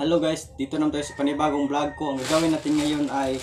Hello guys, dito naman tayo sa panibagong vlog ko. Ang gagawin natin ngayon ay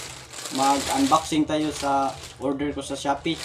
mag-unboxing tayo sa order ko sa Shopee.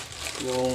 Yung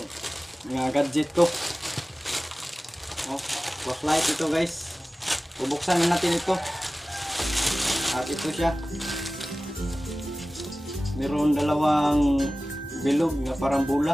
mga gadget ko. Oh, flashlight ito guys. Bubuksan na natin ito. At ito siya. Meron dalawang bilog na parang bula.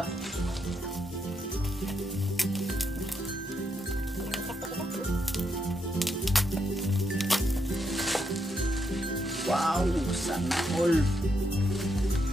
Wow! Sana all!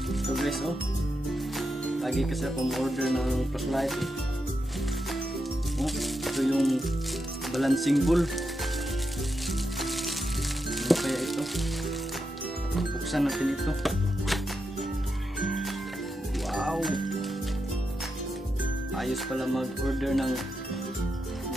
Ito guys oh. Lagi kasi akong order ng flashlight eh. Oh, ito yung balancing ball. Ano kaya ito? Buksan natin ito. Wow! Ayos pala mag-order ng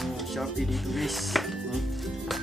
uh, Shopee dito guys. Hmm?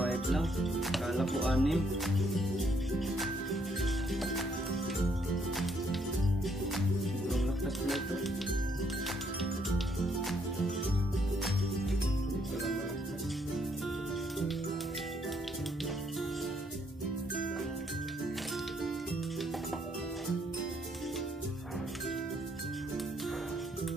5 lang. Kala ko 6.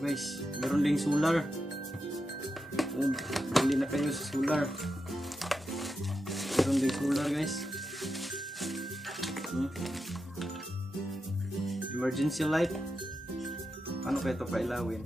Guys, meron ding solar. Um, bili na kayo sa solar. Meron ding solar guys. Hmm. Emergency light. Paano kaya ito pailawin?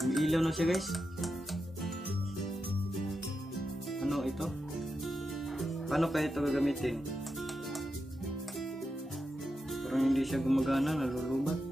Umiilaw na siya guys. Ano ito? Paano kaya ito gagamitin? Parang hindi siya gumagana, nalulubat.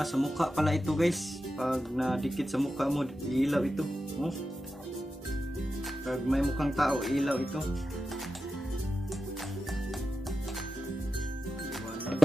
Ah, sa mukha pala ito guys. Pag nadikit sa mukha mo, ilaw ito. Oh. Pag may mukhang tao, ilaw ito. Iwanan.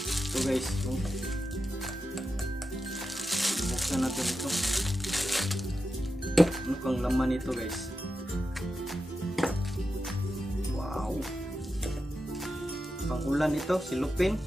Ito guys. Oh. Buksan natin ito. Ano kang laman ito guys? Wow. Pang ulan ito, silupin.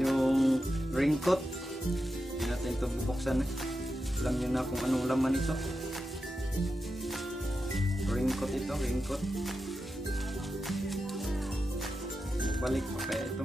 Yung raincoat. Hindi natin ito bubuksan eh. Alam nyo na kung anong laman ito. Raincoat ito, raincoat. Balik pa kaya ito.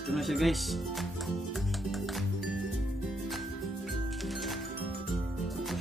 Ito na siya guys.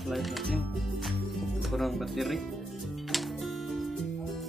Flashlight natin. Parang battery.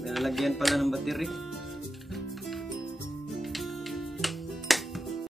May lalagyan pala ng battery.